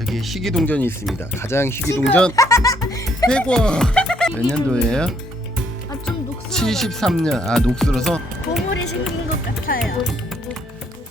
여기 희귀동전이 있습니다. 가장 희귀동전 회과 몇 년도예요? 아 좀 녹슬어 73년. 아 녹슬어서 보물이 생긴 것 같아요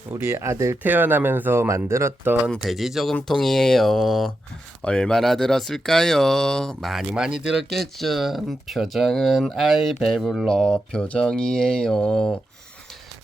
우리 아들 태어나면서 만들었던 돼지 저금통이에요. 얼마나 들었을까요? 많이 많이 들었겠죠. 표정은 아이 배불러 표정이에요.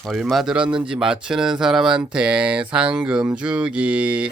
얼마 들었는지 맞추는 사람한테 상금 주기.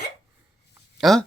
어?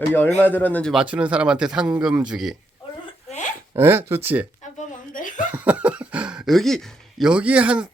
여기 얼마 들었는지 맞추는 사람한테 상금 주기. 얼마 에? 에? 좋지? 아빠 마음대로 여기 여기에 한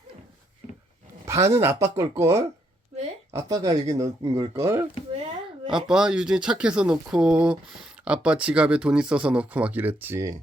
반은 아빠 걸 걸? 왜? 아빠가 여기 넣은 걸 걸? 왜? 왜? 아빠 유진이 착해서 놓고 아빠 지갑에 돈 있어서 놓고 막 이랬지.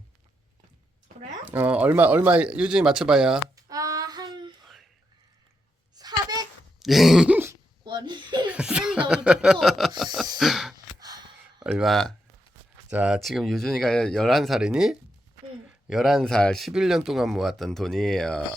그래? 어 얼마 얼마 유진이 맞춰봐요. 아한 400 예. 원. 너무 좋고 얼마? 자 지금 유진이가 11살이니? 응. 11살 11년 동안 모았던 돈이에요.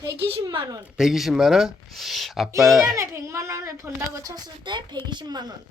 120만 원. 120만 원? 아빠 1년에 100만 원을 번다고 쳤을 때 120만 원.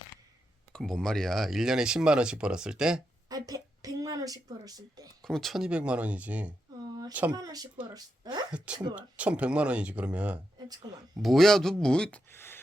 그럼 뭔 말이야? 1년에 10만 원씩 벌었을 때? 아니 100, 100만 원씩 벌었을 때. 그럼 1200만 원이지. 어, 참. 10만 원씩 벌었을 때. 천, 잠깐만. 1100만 원이지 그러면. 뭐야 너뭐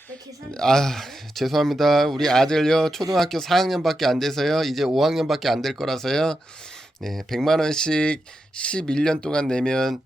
내 계산. 아 죄송합니다. 우리 아들요 초등학교 4학년밖에 안 돼서요. 이제 5학년밖에 안 될 거라서요. 네 100만 원씩 11년 동안 내면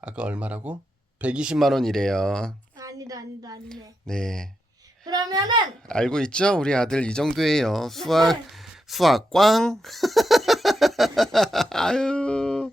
아까 얼마라고? 120만 원이래요. 아니다 아니다 아니네. 네. 그러면은 알고 있죠? 우리 아들 이 정도예요. 수학 수학 꽝. 아유.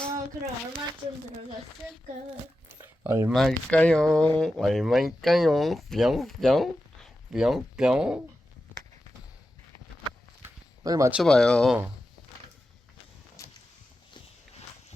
어 그럼 얼마쯤 들어갔을까? 얼마일까요 얼마일까요 뿅뿅 뿅뿅 빨리 맞춰봐요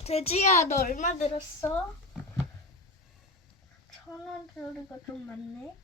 돼지야 너 얼마 들었어? 천 원짜리가 좀 많네.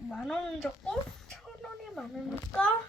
만 원은 적고 천 원이 많으니까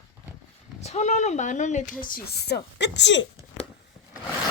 천 원은 만 원이 될 수 있어. 그치?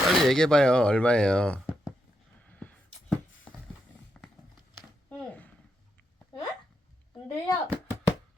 빨리 얘기해봐요. 얼마예요? 응. 응? 안 들려.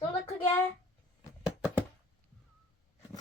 좀 더 크게.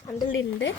안 들리는데?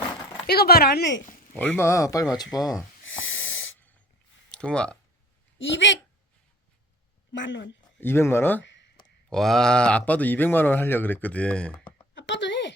이거 말 안 해. 얼마? 빨리 맞춰봐. 아, 200만 원. 200만 원? 와, 아빠도 200만 원 하려 그랬거든. 아빠도 해.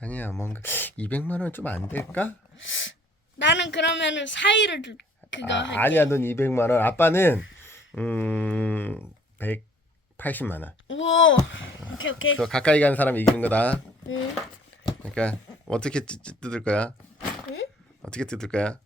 아니야, 뭔가 200만 원 좀 안 될까? 나는 그러면은 사이를 줄- 그거 아, 할게. 아니야, 넌 200만 원. 아빠는 음 180만 원. 우와. 오케이 오케이. 저 가까이 가는 사람이 이기는 거다. 응. 그러니까 어떻게 뜯- 뜯- 뜯을 거야? 응? 어떻게 뜯을 거야?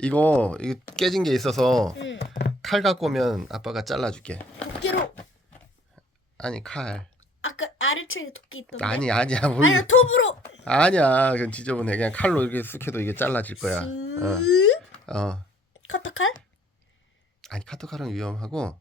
이거 이거 깨진 게 있어서 응. 칼 갖고 오면 아빠가 잘라줄게. 도끼로 아니 칼. 아까 아래층에 도끼 있던데. 아니 아니야 뭘? 아니야 톱으로. 아니야 그건 지저분해. 그냥 칼로 이렇게 쓱 해도 이게 잘라질 거야. 어. 쓱. 어. 커터칼? 아니 카토칼은 위험하고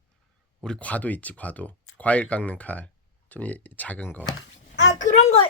우리 과도 있지 과도. 과일 깎는 칼. 좀 이- 작은 거. 아 그런 거.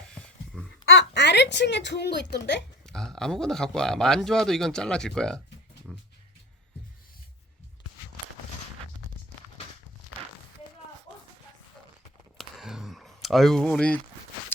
아 아래층에 좋은 거 있던데? 아 아무거나 갖고 와. 안 좋아도 이건 잘라질 거야. 음. 아유 우리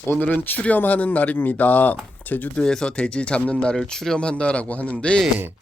오늘은 출염하는 날입니다. 제주도에서 돼지 잡는 날을 출염한다라고 하는데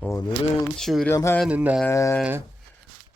오늘은 출염하는 날.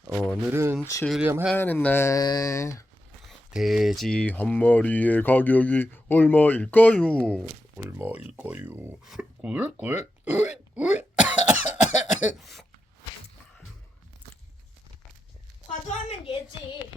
오늘은 출염하는 날. 돼지 한 마리의 가격이 얼마일까요? 얼마일까요? 꿀꿀 으이. 과도하면 얘지.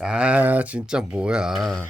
아 진짜 뭐야?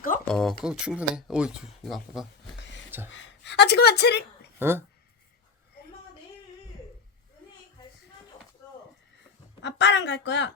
이거? 어 그거 충분해. 오 저- 이거 아빠가. 아 잠깐만 체리. 응? 엄마가 내일 은행에 갈 시간이 없어. 아빠랑 갈 거야.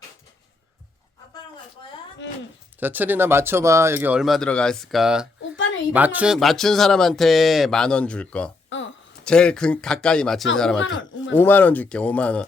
아빠랑 갈 거야? 응. 자 체리나 맞춰봐. 여기 얼마 들어가 있을까? 오빠는 200만 맞춘 원. 맞춘 사람한테 만 원 줄 거. 어. 제일 근 가까이 맞힌 아, 사람한테 5만 원, 5만 5만 원 줄게. 5만 원.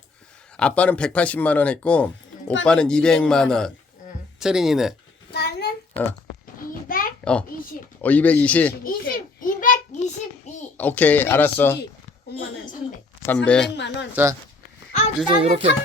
아빠는 180만 원 했고 오빠는 200만 원. 체린이는 나는 어. 220. 어. 어 220. 20, 222. 오케이 알았어. 엄마는 300. 300. 300만 원. 자 아, 나는 이렇게 300,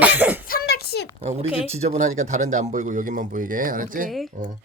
300, 180. 어, 우리 오케이. 집 지저분하니까 다른데 안 보이고 여기만 보이게 알았지? 오케이. 어.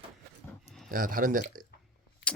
야 다른데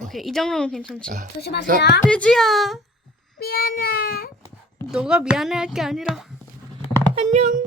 오케이 이 정도면 괜찮지. 아. 조심하세요. 돼지야. 미안해. 너가 미안해할 게 아니라. 안녕.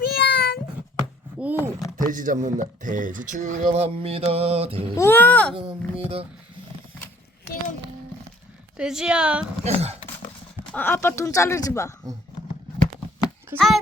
미안. 오. 돼지 잡는 날 돼지 출범합니다. 돼지 우와! 출범합니다. 지금 돼지야. 아, 아빠 돈 자르지 마. 아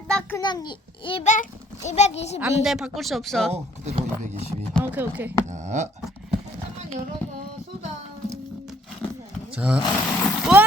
나 그냥 이, 200 222. 안 돼, 바꿀 수 없어. 어, 근데 너 222. 아, 오케이, 오케이. 자, 잠깐만 열어봐. 소다. 자, 와!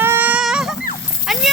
안녕!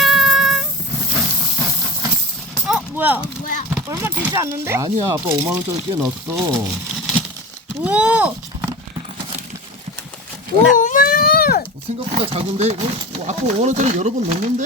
어, 뭐야? 뭐야? 얼마 되지 않는데? 아니야 아빠 5만 원짜리 꽤 넣었어. 오! 오, 5만원! 생각보다 작은데 이거? 어, 아빠 5만 원짜리 여러 번 넣었는데?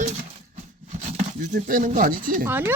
유진 빼는 거 아니지? 아니야!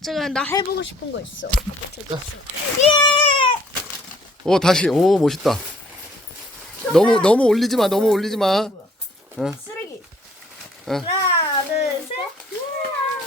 제가 나 해보고 싶은 거 있어. 자. 어 다시 오 멋있다. 너무 너무 올리지 마 너무 올리지 마. 쓰레기. 어. 하나, 둘, 셋.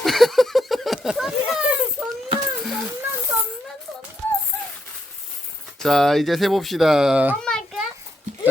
자 이제 세 봅시다.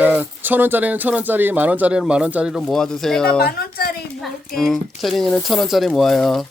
자, 천 원짜리는 천 원짜리, 만 원짜리는 만 원짜리로 모아두세요. 내가 만 원짜리 모을게. 응, 체린이는 천 원짜리 모아요.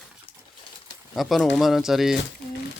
아빠는 오만 원짜리.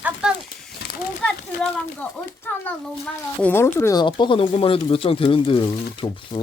아빠 5가 들어간 거 5천 원 5만 원. 어, 5만 원짜리 아빠가 넣은 것만 해도 몇 장 되는데 왜 이렇게 없어?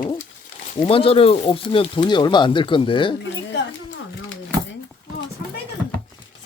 5만 짜리 없으면 돈이 얼마 안 될 건데. 그니까. 어, 300은,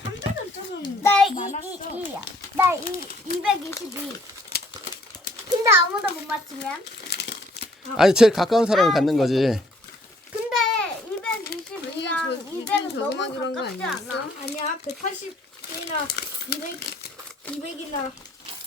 300은 조금 나 이, 많았어. 이, 이야. 나 이, 222. 근데 아무도 못 맞추면? 아니 제일 가까운 사람이 갖는 거지. 근데 222랑 200은 너무 가깝지 않아? 아니야, 180이나 200, 200이나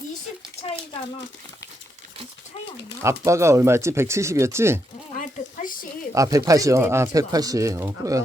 20 차이잖아. 20 차이 아니야? 아빠가 얼마였지? 170이었지? 아니, 180. 아 180요. 아 180. 어 그래.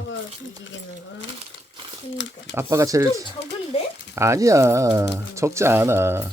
그니까. 아빠가 제일 좀 적은데? 아니야 적지 않아.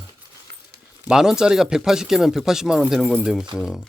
만 원짜리가 180개면 180만 원 되는 건데 무슨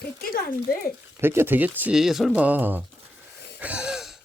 100개가 안 돼. 100개 되겠지 설마.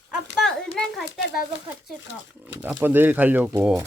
아빠 은행 갈 때 나도 같이 가. 아빠 내일 가려고.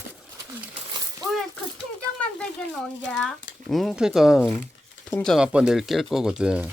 우리 그 통장 만들기는 언제야? 응 그러니까 통장 아빠 내일 깰 거거든.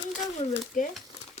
통장을 왜 깨?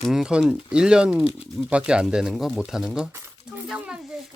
음 그건 1년밖에 안 되는 거 못 하는 거? 통장 만들기.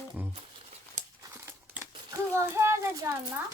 그거 해야 되지 않아?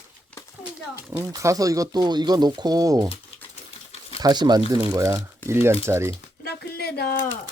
통장. 응 가서 이거 또 이거 놓고 다시 만드는 거야. 1년짜리. 나 근데 나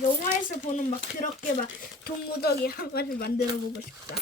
영화에서 보는 막 그렇게 막 동무더기 한 마리 만들어 보고 싶다.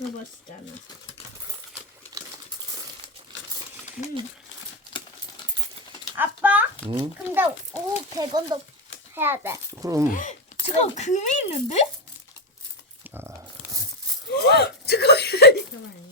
해봤잖아. 아빠? 응 근데 5 100원도 해야 돼. 그럼 저거 금이 있는데? 저거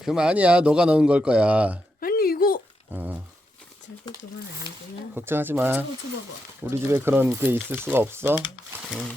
금 아니야. 너가 넣은 걸 거야. 아니 이거 어. 걱정하지 마. 저거 줘봐봐. 우리 집에 그런 게 있을 수가 없어. 응.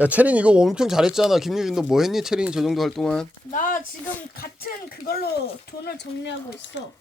야 체린 이거 엄청 잘했잖아. 김유진 너 뭐 했니? 체린이 저 정도 할 동안. 나 지금 같은 그걸로 돈을 정리하고 있어.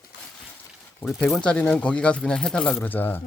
우리 100원짜리는 거기 가서 그냥 해달라 그러자.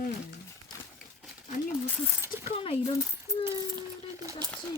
아니 무슨 스티커나 이런 쓰레기 같이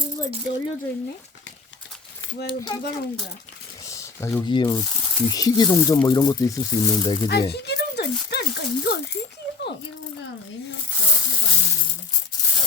뭔가 널려져 있네? 뭐야 이거 누가 넣은 거야? 야, 여기 이 희귀 동전 뭐 이런 것도 있을 수 있는데, 그지? 아니 희귀동전 있다니까 이거 희귀야.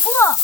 우와!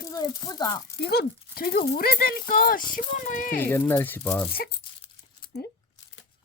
이거 예쁘다. 이거 되게 오래되니까 10원에 그 옛날 10원. 책-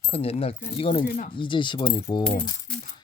그건 옛날 이거는 되나? 이제 10원이고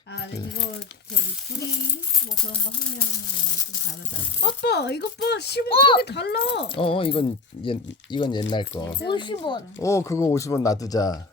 아, 네, 이거 저기 구리 뭐 그런 거 하면 뭐좀 다르다. 아빠 이거 봐 10원 크기 달라. 어 이건 옛 이건 옛날 거. 50원. 어 그거 50원 놔두자.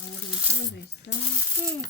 어, 우리 수건도 있어.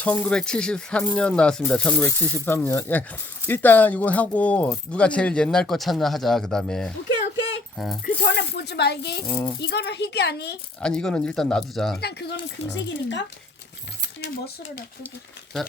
1973년 나왔습니다. 1973년. 예, 일단 이거 하고 누가 제일 옛날 거 찾나 하자. 그다음에 오케이 오케이. 어. 그 전에 보지 말기. 응. 이거는 희귀 아니. 아니 이거는 일단 놔두자. 일단 그거는 금색이니까 그냥 멋으로 놔두고. 자,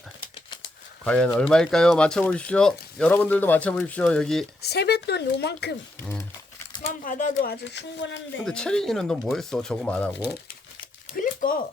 과연 얼마일까요? 맞춰 보십시오. 여러분들도 맞춰 보십시오. 여기. 세뱃돈 요만큼. 만 받아도 아주 충분한데. 근데 체린이는 너 뭐 했어? 저거 안 하고? 그니까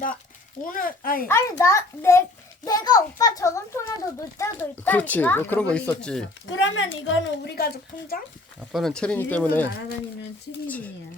나 오늘 아니 아니, 나, 내, 내가 오빠 저금 통에도 넣을 때도 있다니까. 그렇지. 뭐 그런 거 있었지. 그러면 이거는 우리 가족 통장? 아빠는 체린이 때문에 날아다니는 체리돈이야.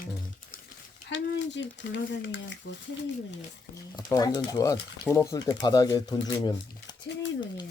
할머니 집 굴러다니면 뭐 체리돈이었고 아빠 완전 좋아. 돈 없을 때 바닥에 돈 주면 체리돈이야.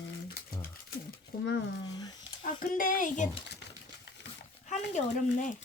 고마워. 아 근데 이게 하는 게 어렵네.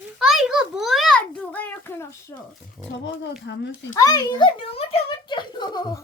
아 이거 뭐야? 누가 이렇게 놨어? 접어서 담을 수 있으니까. 아 이거 너무 재밌잖아.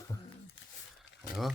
이거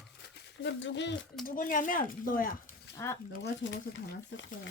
이거 누구 누구냐면 너야. 아, 너가 접어서 담았을 거야.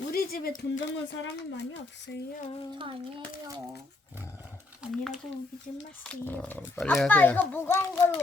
우리 집에 돈 적는 사람은 많이 없어요. 아니에요. 아니라고 우기지 마세요. 어, 빨리 아빠 하세요. 이거 무거운 걸로.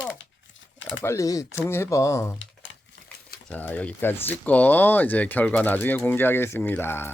아, 빨리 정리해봐. 자 여기까지 찍고 이제 결과 나중에 공개하겠습니다.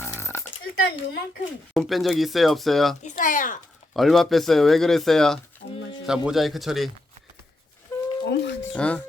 일단 요만큼 돈 뺀 적이 있어요 없어요? 있어요. 얼마 뺐어요? 왜 그랬어요? 자 모자이크 처리. 어?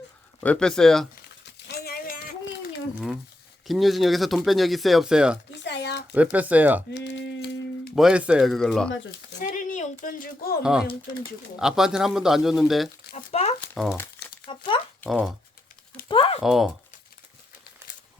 왜 뺐어요? 통행료. 음. 김유진 여기서 돈 뺀 적 있어요 없어요? 있어요. 왜 뺐어요? 음. 뭐 했어요 그걸로? 엄마 줬죠. 세린이 용돈 주고 엄마 어. 용돈 주고. 아빠한테는 한 번도 안 줬는데. 아빠? 어. 아빠? 어. 아빠? 어.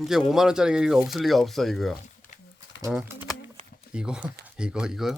이게 5만 원짜리 이거 없을 리가 없어 이거. 어? 이거 이거 이거요?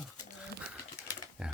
야.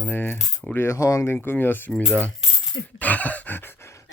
오늘 우리의 허황된 꿈이었습니다.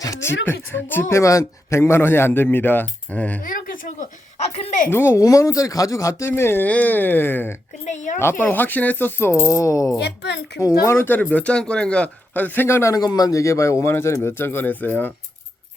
왜 이렇게 적어? 지폐만 100만 원이 안 됩니다. 예. 왜 이렇게 적어? 아 근데 누가 5만 원짜리 가져갔다며. 근데 이렇게 아빠는 확신했었어. 예쁜 금. 어, 5만 원짜리 몇 장 꺼낸가 아, 생각나는 것만 얘기해봐요. 5만 원짜리 몇 장 꺼냈어요?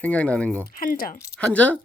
생각나는 거. 한 장, 한 장?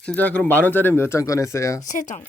진짜 그럼 만 원짜리 몇 장 꺼냈어요? 세 장.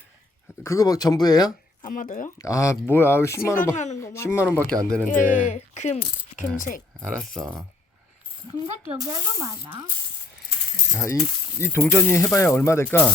그거 뭐 전부예요? 아마도요? 아 뭐야 아유, 10만 원 바, 생각나는 거만. 10만 원밖에 안 되는데. 예, 금 금색. 알았어. 근데 여기가 많아. 야, 이, 이 동전이 해봐야 얼마 될까?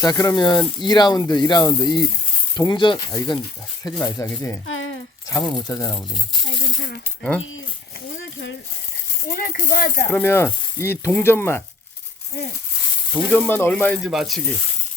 자 그러면 2라운드 2라운드 이 동전 아 이건 세지 말자 그지? 아, 예. 잠을 못 자잖아 우리. 아 괜찮아. 어? 아니, 오늘 결, 오늘 그거 하자. 그러면 이 동전만 응. 동전만 얼마인지 맞추기.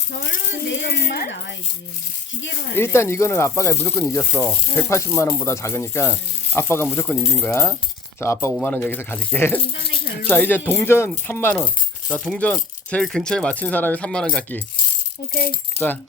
결론은 내일 나와야지. 기계로 하야 일단 이거는 아빠가 무조건 이겼어. 180만 원보다 작으니까 아빠가 무조건 이긴 거야. 자, 아빠 5만 원 여기서 가질게. 결론. 자, 이제 동전 3만 원. 자, 동전 제일 근처에 맞힌 사람이 3만 원 갖기. 오케이. 자,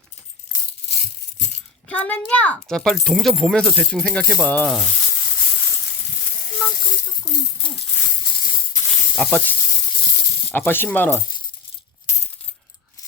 저는요. 자, 빨리 동전 보면서 대충 생각해 봐. 이만큼 조금. 응. 아빠 치- 아빠 10만 원.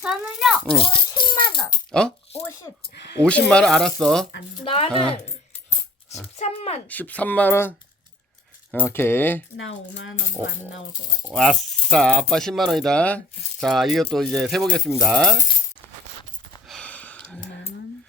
저는요. 응. 50만 원. 어? 50. 50만 원 알았어. 나는 13만. 13만 원. 오케이. 나 5만 원도 안 나올 것 같아. 왔어. 아빠 10만 원이다. 자, 이것도 이제 세 보겠습니다. 5만 원.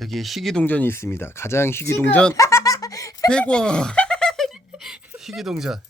여기 희귀동전이 있습니다. 가장 희귀동전 100원. 희귀동전.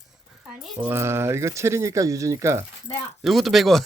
아니지. 와, 이거 체리니까 유주니까 내가 이것도 100원.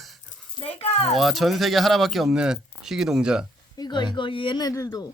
내가 와, 전 세계 하나밖에 없는 희귀동전. 이거 이거 얘네들도.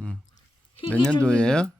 음. 희귀 몇 년도예요?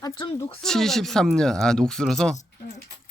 아좀 녹슬어. 73년. 아, 녹슬어서?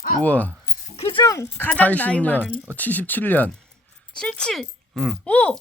아. 우와. 그중 가장 나이 80년. 많은 어, 77년. 77. 응. 오.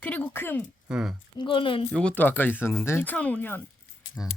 그리고 금 응. 이거는 요것도 아까 있었는데 2005년. 응.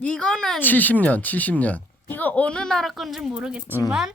이거는 70년, 70년. 이거 어느 나라 건지 모르겠지만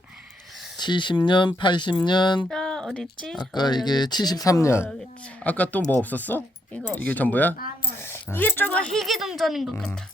70년, 80년. 자 어디 있지? 아까 어, 이게 여기 있지? 73년. 어, 여기 있지. 아까 또 뭐 없었어? 이거 이게 전부야? 만 원. 이게 저거 희귀 동전인 것 음. 같아.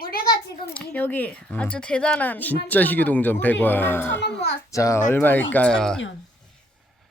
우리가 지금 이 여기 아주 대단한 진짜 희귀동전 100원. 천원 모았어. 자, 얼마일까요? 2000년.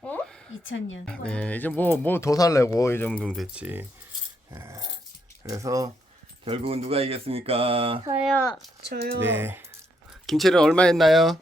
어? 2000년. 네, 이제 뭐 뭐 더 살래고 이 정도면 됐지. 예. 그래서 결국은 누가 이겼습니까? 저요. 저요. 네. 김채는 얼마 했나요?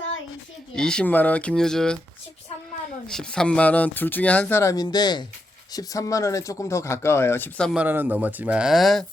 저 20이요. 20만 원, 김유준 13만 원. 13만 원. 둘 중에 한 사람인데 13만 원에 조금 더 가까워요. 13만 원은 넘었지만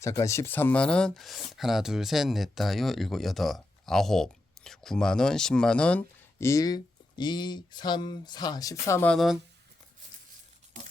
잠깐 13만 원. 하나, 둘, 셋, 넷, 다, 요, 일곱, 여덟, 아홉, 9만 원, 10만 원, 1, 2, 3, 4, 14만 원.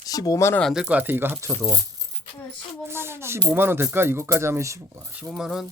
15만 원 안 될 것 같아. 이거 합쳐도. 15만 원. 15만 원 될까? 이것까지 하면 15, 15만 원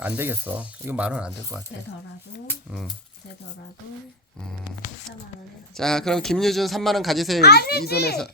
안 되겠어. 이거 만 원 안 될 것 같아. 되더라도, 음. 되더라도, 14만 원에. 자, 그럼 김유준 3만 원 가지세요. 이, 이 돈에서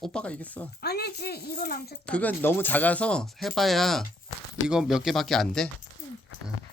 오빠가 이겼어. 아니지 이건 안 쳤다. 그건 너무 작아서 해봐야 이거 몇 개밖에 안 돼.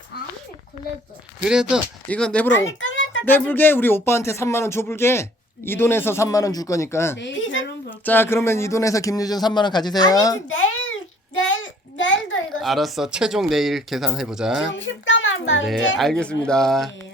아무리 그래도. 그래도 이거 내부러 끝날 때 내불게 우리 오빠한테 3만 원 줘불게 이 돈에서 3만 원 줄 거니까 내일 결론. 자 그러면 이 돈에서 김유준 3만 원 가지세요 아니지 내일 내일 내일도 이거. 알았어 최종 내일 계산해 보자 지금 쉽다만 말게. 네 알겠습니다 네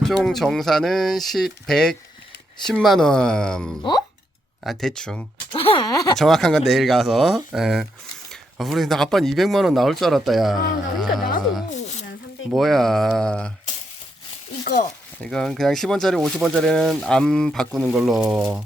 최종 정산은 10, 110만 원. 어? 아 대충. 정확한 건 내일 가서. 예. 아, 우리 나 아빠는 200만 원 나올 줄 알았다 야. 그러니까 나도 난 300. 뭐야? 이거. 이건 그냥 10원짜리 50원짜리는 안 바꾸는 걸로.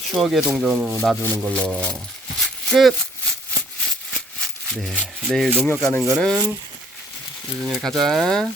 추억의 동전으로 놔두는 걸로. 끝. 네. 내일 농협 가는 거는 유준이 가자.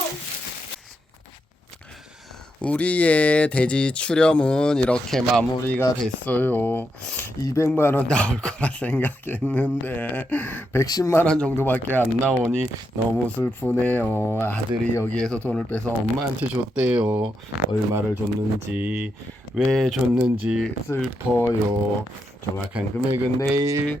우리의 돼지 출염은 이렇게 마무리가 됐어요. 200만 원 나올 거라 생각했는데 110만 원 정도밖에 안 나오니 너무 슬프네요. 아들이 여기에서 돈을 빼서 엄마한테 줬대요. 얼마를 줬는지 왜 줬는지 슬퍼요. 정확한 금액은 내일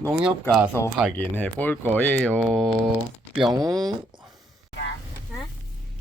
농협 가서 확인해 볼 거예요. 뿅.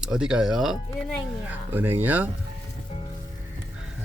어디 가요? 은행이야. 은행이요?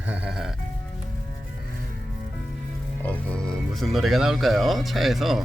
어후, 무슨 노래가 나올까요? 차에서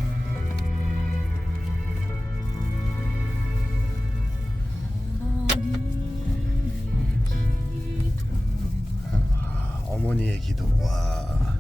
아, 어머니의 기도 와.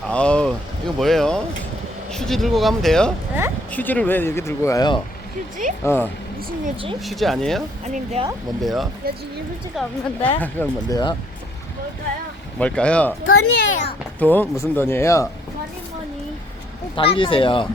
아우 이거 뭐예요? 휴지 들고 가면 돼요? 에? 휴지를 왜 이렇게 들고 가요? 휴지? 어 무슨 휴지? 휴지 아니에요? 아닌데요? 뭔데요? 여기 휴지가 없는데. 그건 뭔데요? 뭘까요? 뭘까요? 돈이에요. 돈 무슨 돈이에요? 머니 머니. 당기세요.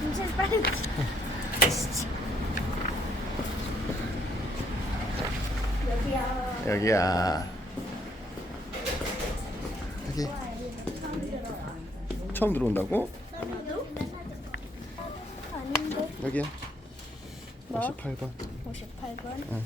무슨 빨리. 여기야. 여기. 처음 들어온다고? 아닌데. 여기요. 뭐? 58번. 58번.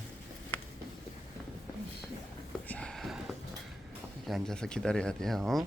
여기 앉아서 기다려야 돼요.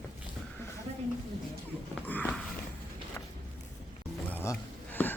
뭐야?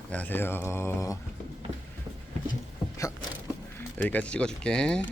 안녕하세요. 자, 여기까지 찍어줄게.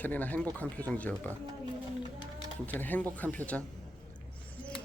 체리나 행복한 표정 지어봐. 김체리 행복한 표정.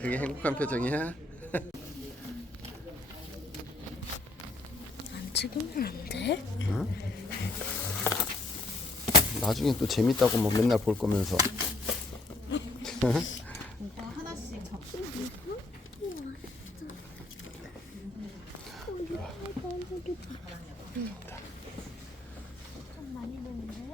그게 행복한 표정이야? 안 찍으면 안 돼? 나중에 또 재밌다고 뭐 맨날 볼 거면서 하나씩.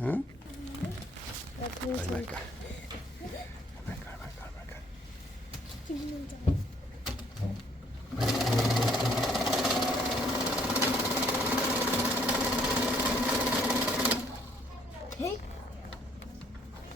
응? 얼마일까? 얼마일까 얼마일까 얼마일까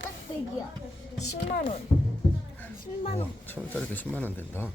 딱 100이야. 10만 원. 10만 어, 원. 천원짜리도 10만 원 된다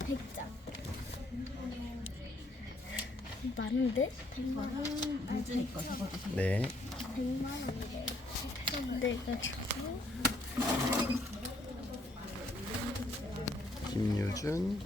100장. 많은데? 이거 한 유준이 거 적어주세요. 네 100만 원이래. 내가 주고. 김유준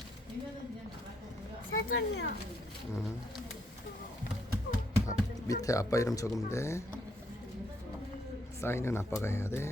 세 장이야. 아, 밑에 아빠 이름 적으면 돼. 사인은 아빠가 해야 돼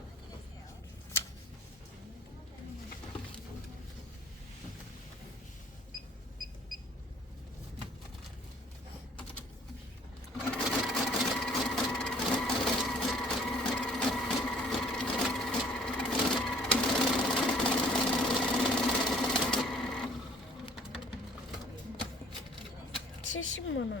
70만 원.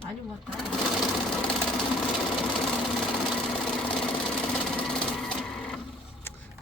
많이 먹었다.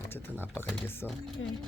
어쨌든 아빠가 이겼어. 네.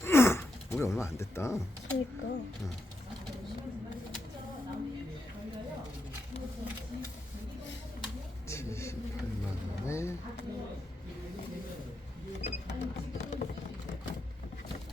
우리 얼마 안 됐다. 그러니까. 응.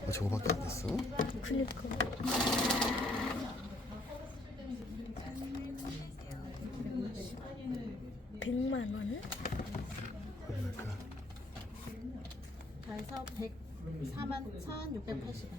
어, 저거밖에 안 됐어? 그니까 해서 104만 1,680원.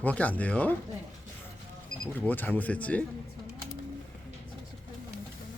그밖에 안 돼요? 네. 우리 뭐 잘못했지? 3,000원. 78만 5천원.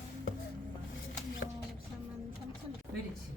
14만 3천. 메리치.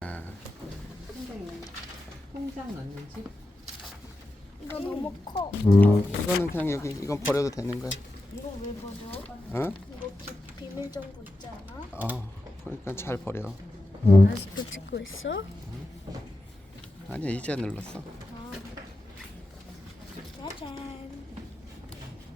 아, 통장 넣는지? 이거 너무 커. 이거는 그냥 여기 이건 버려도 되는 거야. 이거 왜 버려? 어? 이거 비, 비밀 정보 있지 않아? 어, 그러니까 잘 버려. 아직도 찍고 있어? 아니야 이제 눌렀어. 짜잔.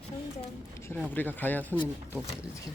짠짠. 실은 우리가 가야 손님 또 이렇게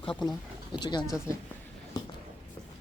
가구나. 이쪽에 앉으세요.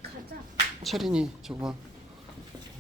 가자. 철인이 저거 봐.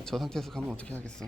저 상태에서 가면 어떻게 하겠어?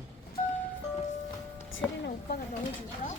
세리나 오빠가 넣어줄까?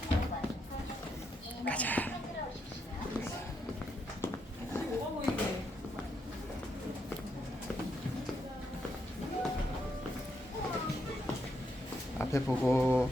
앞에 보고.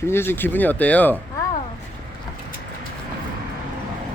김유진 기분이 어때요? 아,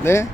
네?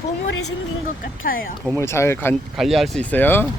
보물이 생긴 것 같아요. 보물 잘 관, 관리할 수 있어요?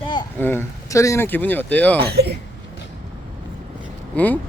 네. 응. 철인이는 기분이 어때요? 응?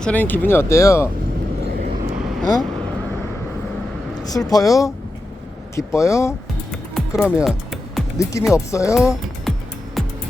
철인 기분이 어때요? 응? 슬퍼요? 기뻐요? 그러면 느낌이 없어요?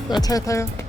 자, 차에 타요.